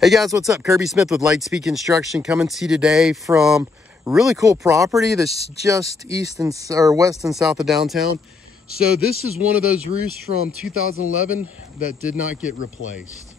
Hey guys, what's up? Kirby Smith with Litespeed Construction coming to you today from really cool property that's just east and or west and south of downtown. So this is one of those roofs from 2011 that did not get replaced.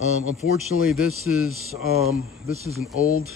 Um, unfortunately, this is um, this is an old,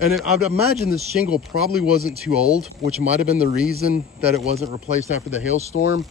and it, I'd imagine this shingle probably wasn't too old, which might have been the reason that it wasn't replaced after the hailstorm.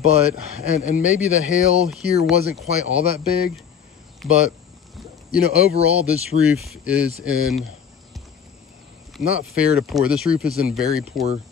But and and maybe the hail here wasn't quite all that big, but you know, overall, this roof is in not fair to poor. This roof is in very poor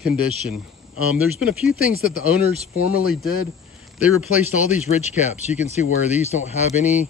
condition. Um, there's been a few things that the owners formerly did. They replaced all these ridge caps. You can see where these don't have any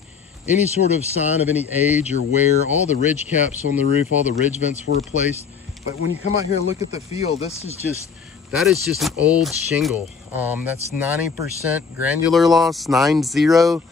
any sort of sign of any age or wear. All the ridge caps on the roof, all the ridge vents were replaced. But when you come out here and look at the field, this is just, that is just an old shingle. Um, that's 90% granular loss, 9-0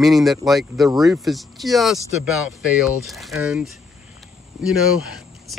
meaning that like the roof is just about failed. And you know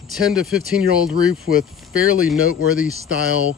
10 to 15 year old roof with fairly noteworthy style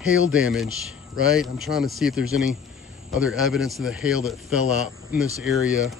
hail damage right? I'm trying to see if there's any other evidence of the hail that fell out in this area.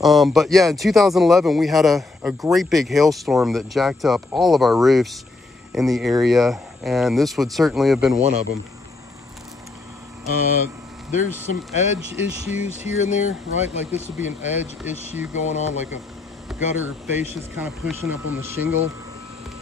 Um, but yeah in 2011 we had a, a great big hailstorm that jacked up all of our roofs in the area and this would certainly have been one of them uh, there's some edge issues here and there, right? Like this would be an edge issue going on, like a gutter fascia is kind of pushing up on the shingle,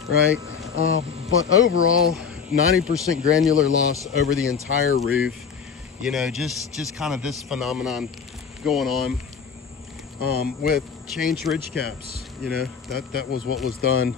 right? Uh, but overall, 90% granular loss over the entire roof. You know, just just kind of this phenomenon going on um, with change ridge caps. You know, that that was what was done.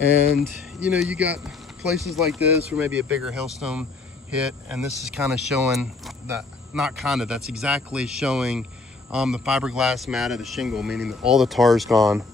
And you know, you got places like this where maybe a bigger hailstone hit and this is kind of showing that not kind of that's exactly showing um, the fiberglass mat of the shingle meaning that all the tar is gone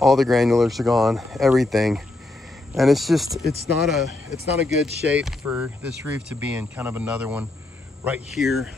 all the granulars are gone everything. And it's just it's not a it's not a good shape for this roof to be in kind of another one right here.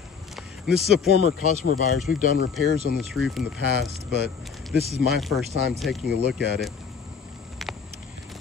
And this is a former customer of ours. We've done repairs on this roof in the past but this is my first time taking a look at it.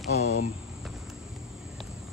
Um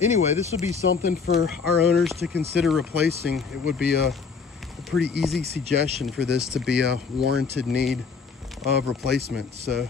anyway, this would be something for our owners to consider replacing. It would be a, a pretty easy suggestion for this to be a warranted need of replacement. So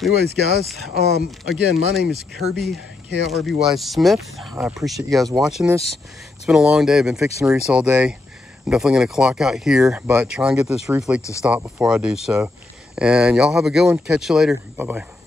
anyways, guys, um, again, my name is Kirby, K-I-R-B-Y Smith. I appreciate you guys watching this. It's been a long day. I've been fixing roofs all day. I'm definitely going to clock out here, but try and get this roof leak to stop before I do so. And y'all have a good one. Catch you later. Bye-bye.